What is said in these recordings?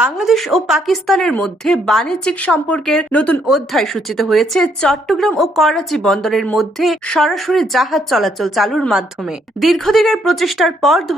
বাংলাদেশ ও পাকিস্তানের মধ্যে বাণিজ্যিক সম্পর্কের নতুন অধ্যায় সূচিত হয়েছে চট্টগ্রাম ও করাচি বন্দরের মধ্যে সরাসরি জাহাজ চলাচল চালুর মাধ্যমে। দীর্ঘদিনের প্রচেষ্টার পর দু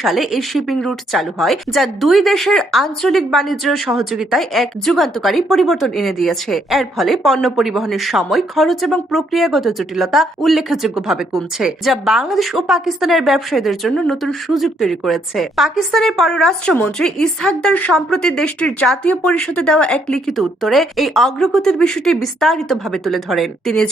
সালে এই শিপিং রুট চালু হয়, যা দুই দেশের আঞ্চলিক বাণিজ্য সহযোগিতায় এক যুগান্তকারী পরিবর্তন এনে দিয়েছে। এর ফলে পণ্য পরিবহনের সময়, খরচ এবং প্রক্রিয়াগত জটিলতা উল্লেখযোগ্যভাবে কমছে, যা বাংলাদেশ ও পাকিস্তানের ব্যবসায়ীদের জন্য নতুন সুযোগ তৈরি করেছে। পাকিস্তানের পররাষ্ট্রমন্ত্রী ইসহাকদার সম্প্রতি দেশটির জাতীয় পরিষদে দেওয়া এক লিখিত উত্তরে এই অগ্রগতির বিষয়টি বিস্তারিতভাবে তুলে ধরেন। তিনি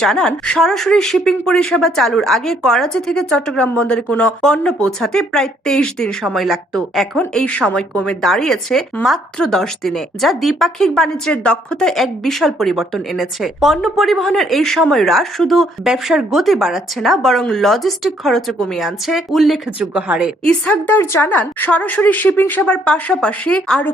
জানান, সরাসরি শিপিং পরিষেবা চালুর আগে করাচি থেকে চট্টগ্রাম বন্দরে কোনো পণ্য পৌঁছাতে প্রায় তেইশ দিন সময় লাগতো। এখন এই সময় কমে দাঁড়িয়েছে মাত্র দশ দিনে, যা দ্বিপাক্ষিক বাণিজ্যের দক্ষতায় এক বিশাল পরিবর্তন এনেছে। পণ্য পরিবহনের এই সময় হ্রাস শুধু ব্যবসার গতি বাড়াচ্ছে না, বরং লজিস্টিক খরচও কমিয়ে আনছে উল্লেখযোগ্য হারে। ইসহাকদার জানান, সরাসরি শিপিং সেবার পাশাপাশি আরও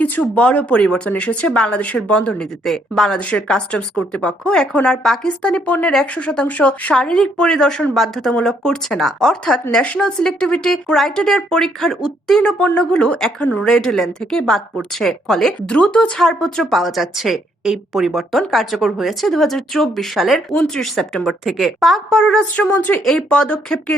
কিছু বড় পরিবর্তন এসেছে বাংলাদেশের বন্দর নীতিতে। বাংলাদেশের কাস্টমস কর্তৃপক্ষ এখন আর পাকিস্তানি পণ্যের একশো শতাংশ শারীরিক পরিদর্শন বাধ্যতামূলক করছে না। অর্থাৎ ন্যাশনাল সিলেক্টিভিটি ক্রাইটেরিয়ার পরীক্ষার উত্তীর্ণ পণ্যগুলো এখন রেড লেন থেকে বাদ পড়ছে। ফলে দ্রুত ছাড়পত্র পাওয়া যাচ্ছে। এই পরিবর্তন কার্যকর হয়েছে দু হাজার চব্বিশ সালের উনত্রিশ সেপ্টেম্বর থেকে। পাক পররাষ্ট্রমন্ত্রী এই পদক্ষেপকে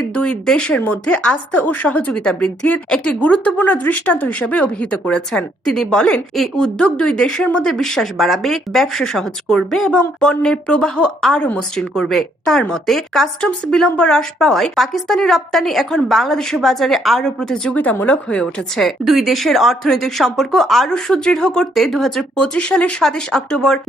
দুই দেশের মধ্যে আস্থা ও সহযোগিতা বৃদ্ধির একটি গুরুত্বপূর্ণ দৃষ্টান্ত হিসেবে অভিহিত করেছেন। তিনি বলেন, এই উদ্যোগ দুই দেশের মধ্যে বিশ্বাস বাড়াবে, ব্যবসা সহজ করবে এবং পণ্যের প্রবাহ আরও মসৃণ করবে। তার মতে, কাস্টমস বিলম্ব হ্রাস পাওয়ায় পাকিস্তানি রপ্তানি এখন বাংলাদেশের বাজারে আরও প্রতিযোগিতামূলক হয়ে উঠেছে। দুই দেশের অর্থনৈতিক সম্পর্ক আরও সুদৃঢ় করতে দু হাজার পঁচিশ সালের সাতাশ অক্টোবর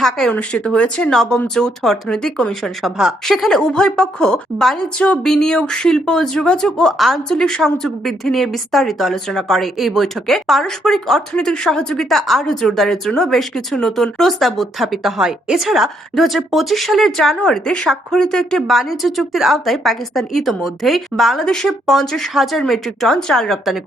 ঢাকায় অনুষ্ঠিত হয়েছে নবম যৌথ অর্থনৈতিক কমিশন সভা। সেখানে উভয় পক্ষ বাণিজ্য, বিনিয়োগ, শিল্প, যোগাযোগ ও আঞ্চলিক সংযোগ বৃদ্ধি নিয়ে বিস্তারিত আলোচনা করে। এই বৈঠকে পারস্পরিক অর্থনৈতিক সহযোগিতা আরও জোরদারের জন্য বেশ কিছু নতুন প্রস্তাব উত্থাপিত হয়। এছাড়া দুহাজার পঁচিশ সালের জানুয়ারিতে স্বাক্ষরিত একটি বাণিজ্য চুক্তির আওতায় পাকিস্তান ইতোমধ্যেই বাংলাদেশে পঞ্চাশ হাজার মেট্রিক টন চাল রপ্তানি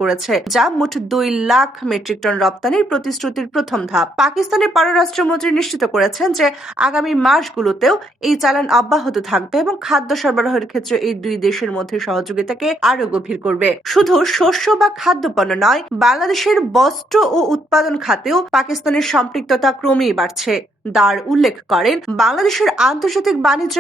করেছে, যা মোট দুই লাখ মেট্রিক টন রপ্তানির প্রতিশ্রুতির প্রথম ধাপ। পাকিস্তানের পররাষ্ট্রমন্ত্রী নিশ্চিত করেছেন যে আগামী মাসগুলোতেও এই চালান অব্যাহত থাকবে এবং খাদ্য সরবরাহের ক্ষেত্রে এই দুই দেশের মধ্যে সহযোগিতাকে আরও গভীর করবে। শুধু শস্য বা খাদ্যপণ্য নয়, বাংলাদেশের বস্ত্র ও উৎপাদন খাতেও পাকিস্তানের সম্পৃক্ততা ক্রমেই বাড়ছে। দার উল্লেখ করেন, বাংলাদেশের আন্তর্জাতিক বাণিজ্য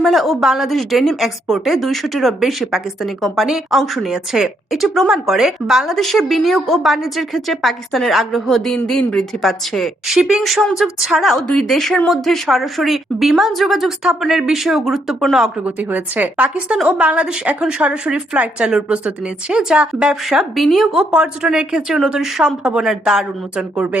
মেলা ও বাংলাদেশ ডেনিম এক্সপোর্টে দুইশোটিরও বেশি পাকিস্তানি কোম্পানি অংশ নিয়েছে। এটি প্রমাণ করে বাংলাদেশের বিনিয়োগ ও বাণিজ্যের ক্ষেত্রে পাকিস্তানের আগ্রহ দিন দিন বৃদ্ধি পাচ্ছে। শিপিং সংযোগ ছাড়াও দুই দেশের মধ্যে সরাসরি বিমান যোগাযোগ স্থাপনের বিষয়েও গুরুত্বপূর্ণ অগ্রগতি হয়েছে। পাকিস্তান ও বাংলাদেশ এখন সরাসরি ফ্লাইট চালুর প্রস্তুতি নিচ্ছে, যা ব্যবসা, বিনিয়োগ ও পর্যটনের ক্ষেত্রে নতুন সম্ভাবনার দ্বার উন্মোচন করবে।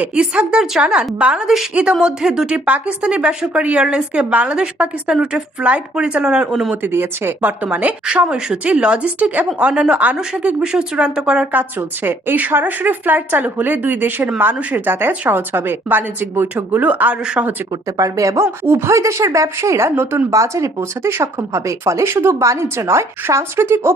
ইসহাকদার জানান, বাংলাদেশ ইতোমধ্যে দুটি পাকিস্তানি বেসরকারি এয়ারলাইন্সকে বাংলাদেশ পাকিস্তান রুটে ফ্লাইট পরিচালনার অনুমতি দিয়েছে। বর্তমানে সময়সূচি, লজিস্টিক এবং অন্যান্য আনুষঙ্গিক বিষয় চূড়ান্ত করার কাজ চলছে। এই সরাসরি ফ্লাইট চালু হলে দুই দেশের মানুষের যাতায়াত সহজ হবে। বাণিজ্যিক বৈঠকগুলো আরও সহজে করতে পারবে এবং উভয় দেশের ব্যবসায়ীরা নতুন বাজারে পৌঁছাতে সক্ষম হবে। ফলে শুধু বাণিজ্য নয়, সাংস্কৃতিক ও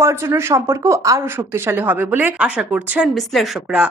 পর্যটন সম্পর্ক আরও শক্তিশালী হবে বলে আশা করছেন বিশ্লেষকরা।